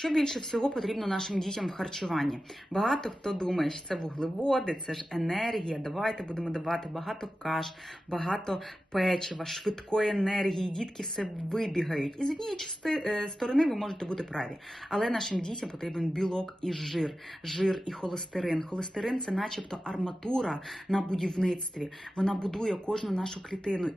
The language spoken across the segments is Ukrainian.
Що більше всього потрібно нашим дітям в харчуванні? Багато хто думає, що це вуглеводи, це ж енергія. Давайте будемо давати багато каш, багато печива, швидкої енергії. Дітки все вибігають. І з однієї е, сторони ви можете бути праві. Але нашим дітям потрібен білок і жир, жир і холестерин. Холестерин це, начебто, арматура на будівництві. Вона будує кожну нашу клітину.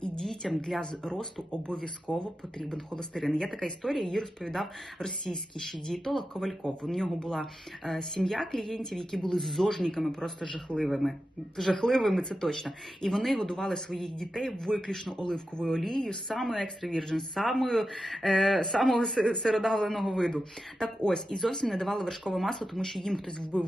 І дітям для зросту обов'язково потрібен холестерин. Є така історія, її розповідав російський ще дієтолог Ковальков. У нього була е, сім'я клієнтів, які були зожниками, просто жахливими. Жахливими, це точно. І вони годували своїх дітей виключно оливковою олією, самою екстра вірджин, самою е, самого си- сиродавленого виду. Так ось і зовсім не давали вершкове масло, тому що їм хтось вбив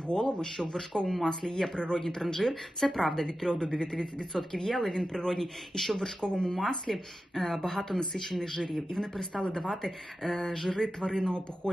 голову, що в вершковому маслі є природній транжир. Це правда, від 3 до 9% є, але він природній. І що в вершковому маслі е, багато насичених жирів. І вони перестали давати е, жири тваринного походження.